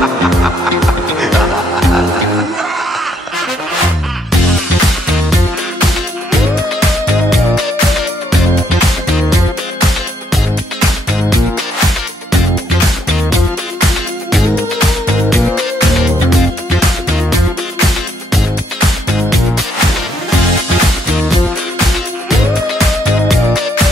ハハハハ!